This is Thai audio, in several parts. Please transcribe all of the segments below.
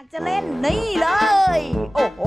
ากจะเล่นนี่เลย โอ้โห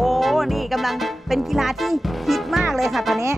นี่กำลังเป็นกีฬาที่ฮิตมากเลยค่ะตอนนี้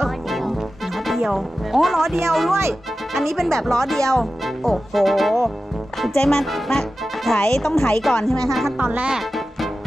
ล้อเดียวล้อเดียวอ๋อล้อเดียวด้วย อันนี้เป็นแบบล้อเดียว โอ้โหคุณใจมามาไถต้องไถก่อนใช่ไหมคะขั้นตอนแรก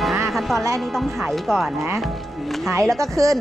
อ่าขั้นตอนแรกนี่ต้องไถก่อนนะไถแล้วก็ขึ้น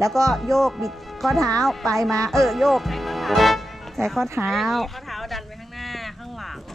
แล้วก็โยกบิดข้อเท้าไปมา เออโยก ใช้ข้อเท้า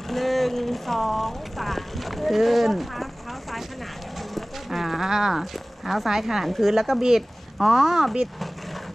หลังหนึ่งสองสามขึ้นเท้าเท้าซ้ายขนาดกับพื้นแล้วก็อ่าเท้าซ้ายขนานพื้นแล้วก็บิด อ๋อ บิด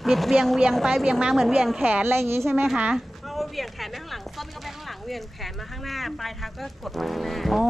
บิดเวียงเวียงไปเวียงมาเหมือนเวียงแขนอะไรอย่างนี้ใช่ไหมคะพอเหวี่ยงแขนไปข้างหลังส้นก็ไปข้างหลังเหวี่ยงแขนมาข้างหน้า ปลายเท้าก็กดมาข้างหน้าอ๋อ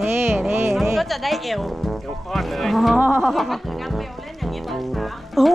นี่นี่แล้วนี่ก็จะได้เอวเดี๋ยวคลอดเลยอ๋อก็คือดัมเบลเล่นอย่างนี้ตอนเช้าโอ้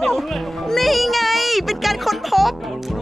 เบลด้วยนี่ไง เป็นการค้นพบ โดนคุณต้องเล่นโอนม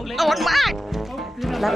าก แล้ว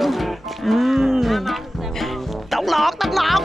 อืมมามาถึงแต่ไม่ออกต้องลองต้องลอง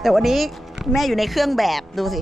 แต่วันนี้แม่อยู่ในเครื่องแบบดูสิ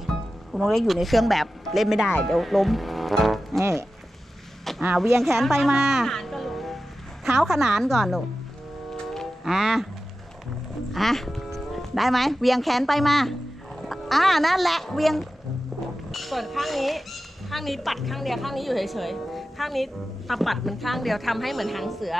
คุณน้องเล็กอยู่ในเครื่องแบบเล่นไม่ได้ เดี๋ยวล้มนี่อ่าเวียงแขนไปมาหารก็รู้เท้าขนานก่อนลูกอ่าอะได้ไหมเวียงแขนไปมา อ่านั่นแหละเวียง ส่วนข้างนี้ ข้างนี้ปัดข้างเดียวข้างนี้อยู่เฉยๆข้างนี้ตะปัดมันข้างเดียวทำให้เหมือนหางเสือ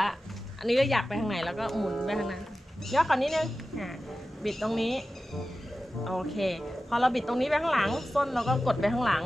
อันนี้ก็อยากไปทางไหนแล้วก็หมุนไปทางนั้นย่อก่อนนิดนึงอ่าบิดตรงนี้ โอเค พอเราบิดตรงนี้ไปข้างหลัง ส้นเราก็กดไปข้างหลัง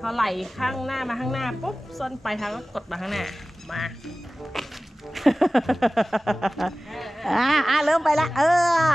พอไหล่ข้างหน้ามาข้างหน้าปุ๊บ ส้นปลายเท้าก็กดมาข้างหน้า มา อ่าอ่าเริ่มไปละ เออ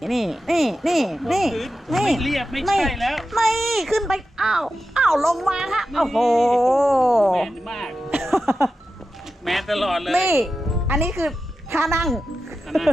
นี่ นี่ นี่ นี่ นี่ ไม่เรียบไม่ใช่แล้วไม่ขึ้นไป อ้าว อ้าว ลงมาฮะโอ้โห แมนมาก แมนตลอดเลย นี่ อันนี้คือท่านั่ง อันนั้น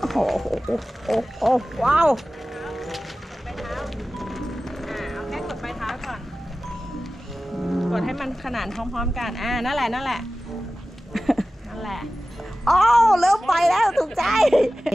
โอ้โหโอ้โหโอ้โหว้าวปลายเท้าอ่าเอาแค่กดปลายเท้าก่อน กดให้มันขนานพร้อมๆกัน อ่า นั่นแหละ นั่นแหละ นั่นแหละอ๋อเริ่มไปแล้วถูกใจ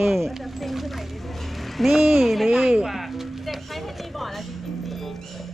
นี่จะซิงขึ้นหน่อยนิดนึงนี่นี่ว่าเด็กใช้เทนนิสบอร์ดแล้วจริงๆดี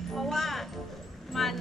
เพราะว่ามัน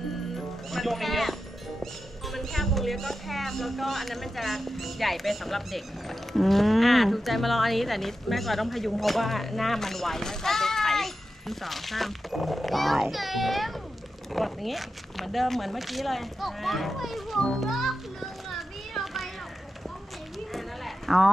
มันแคบ พอมันแคบวงเลี้ยวก็แคบแล้วก็อันนั้นมันจะใหญ่ไปสำหรับเด็ก อือ่าม ถูกใจมาลองอันนี้แต่นิดแม่จอยต้องพยุงเพราะว่าหน้ามันไวแม่จอยไปไถหนึ่งสองสามไป กดอย่างงี้เหมือนเดิมเหมือนเมื่อกี้เลยปกป้องไปวงรอบนึงอะพี่เราไปหรอกปกป้องไหนพี่อ่านั่นแหละอ๋อ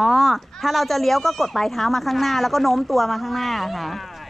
ถ้าเราจะเลี้ยวก็กดปลายเท้ามาข้างหน้า แล้วก็โน้มตัวมาข้างหน้าค่ะ ใช่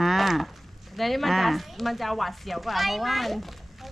อ่าแต่นี่มันจะอ่า มันจะหวาดเสียวกว่าเพราะว่ามัน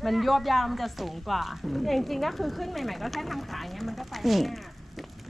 มันโยบยาวมันจะสูงกว่าแต่จริงๆก็คือขึ้นใหม่ๆก็แค่ทำขาอย่างเงี้ยมันก็ไปข้างหน้า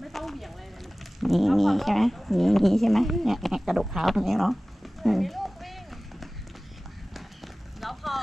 ไม่ต้องเบี่ยงเลยนะนี่นี่ใช่ไหมนี่นี่ใช่ไหมเนี่ยเนี่ยกระดกเท้าตรงนี้เนาะอืมแล้วพอ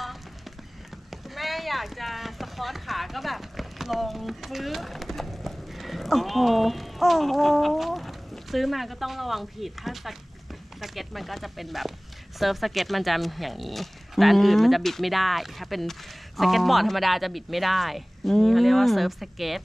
แม่อยากจะ squat ขาก็แบบลงฟื้อโอ้โหโอ้โหซื้อมาก็ต้องระวังผิดถ้าเซิร์ฟสเก็ตมันก็จะเป็นแบบ เซิร์ฟสเก็ตมันจะอย่างนี้แต่อันอื่นมันจะบิดไม่ได้ ถ้าเป็นสเก็ตบอร์ดธรรมดาจะบิดไม่ได้อืมนี่เขาเรียกว่าเซิร์ฟสเก็ต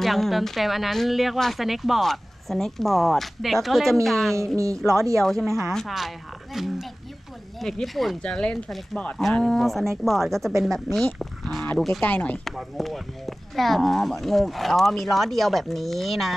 มอย่างเติมเต็มอันนั้นเรียกว่า snakeboard snakeboard เด็กก็ก็คือจะมีเล่นกันมีล้อเดียวใช่ไหมคะใช่ค่ะเป็นเด็กญี่ปุ่นเล่นเด็กญี่ปุ่นจะเล่น snakeboard อ๋อกันอสเน็กบอร์ดก็จะเป็นแบบนี้อ่าดูใกล้ๆหน่อยบอร์ดงูบอร์ดงูแบอ๋บอบอร์ดงูอ๋อมีล้อเดียวแบบนี้นะ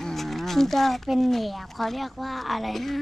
อ่ามันจะเป็นแหนบเขาเรียกว่าอะไรนะ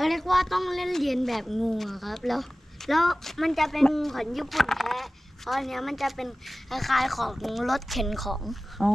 เขาเรียกว่าต้องเล่นเรียนแบบงูอะครับ แล้วแล้วมันจะเป็นของญี่ปุ่นแท้เพราะอันเนี้ยมันจะเป็นคล้ายๆของรถเข็นของอ๋อ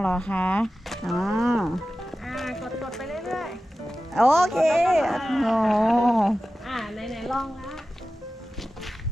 เหรอคะอ๋ออ่ากดกดๆไปเรื่อยโอเคโอ้ๆ อ่าไหนๆลองละ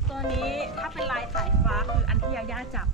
ตัวนี้ถ้าเป็นลายสายฟ้าคืออันที่ยาย่าจับ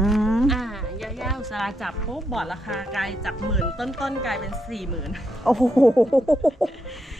อืมอ่า ยาย่าอุสราจับปุ๊บบอร์ดราคากลายจากหมื่นต้นๆกลายเป็นสี่หมื่น โอ้โห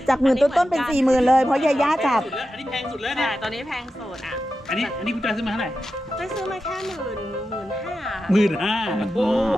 จากหมื่นต้นๆเป็นสี่หมื่นเลยเพราะยาย่าจับ สุดแล้วอันนี้แพงสุดแล้วแต่เนี่ยตัวนี้แพงสุดอะอันนี้อันนี้คุณจอยซื้อมาเท่าไหร่ได้ซื้อมาแค่หมื่นหมื่นห้าหมื่นห้า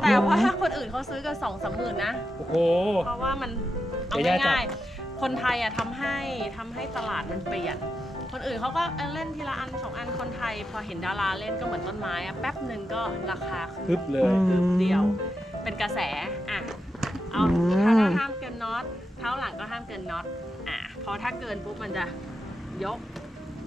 แต่ว่าถ้าคนอื่นเขาซื้อกันสองสามหมื่นนะโอ้โหเพราะว่ามันเอายาย่าจับง่ายๆคนไทยอะทำให้ทำให้ตลาดมันเปลี่ยน คนอื่นเขาก็เออเล่นทีละอันสองอันคนไทย พอเห็นดาราเล่นก็เหมือนต้นไม้อะแป๊บหนึ่งก็ราคาคึบเลยคืบเดียว เป็นกระแสอะเอาอืมเท้าหน้าห้ามเกินน็อตเท้าหลังก็ห้ามเกินน็อตอะพอถ้าเกินปุ๊บมันจะยก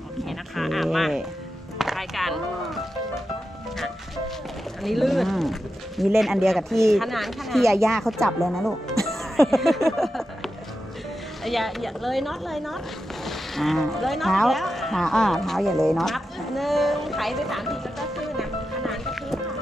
โอเคนะคะอะมาใช้กันอะอันนี้ลื่นอืมนี่เล่นอันเดียวกับที่ขนานขนานที่ยาย่าเขาจับเลยนะลูกใช่อย่าอย่าเลยน็อตเลยน็อต อ่าเลยน็อตเท้าแล้วเท้าอ่าเท้าอย่าเลยเนาะนับหนึ่งไถไปสามทีแล้วก็ขึ้นนะขนานกับพื้นค่ะ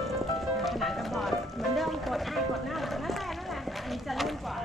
ขนานกับบอร์ดเหมือนเดิมกดอะกดหน้าหลังนั่นแหละนั่นแหละอันนี้จะลื่นกว่า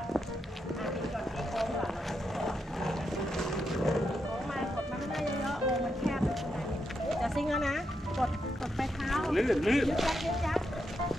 อะปิดก่อนตีโค้งก่อนโค้งมากดมาข้างหน้าเยอะๆวงมันแคบเลยข้างในจะซิงแล้วนะ กดกดไปเท้าลื่นลื่นยึดยักยึดยัก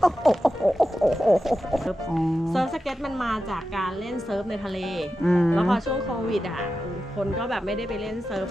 โอ้โหโอ้โหโอ้โหโอ้โหโอ้โหอ๋อเซิร์ฟสเก็ตมันมาจากการเล่นเซิร์ฟในทะเลอืมแล้วพอช่วงโควิดอะ คนก็แบบไม่ได้ไปเล่นเซิร์ฟ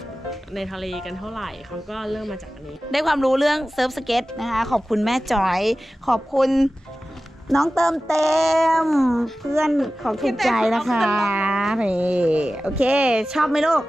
ในทะเลกันเท่าไหร่เขาก็เริ่มมาจากอันนี้ ได้ความรู้เรื่องเซิร์ฟสเก็ตนะคะ ขอบคุณแม่จอย ขอบคุณน้องเติมเต็ม เพื่อนของถูกใจนะคะนี่โอเค ชอบไหมลูก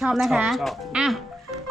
ชอบนะคะชอบอะ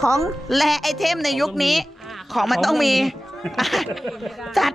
ของ rare item ในยุคนี้ ของมันต้องมี จัด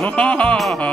หนึ่ง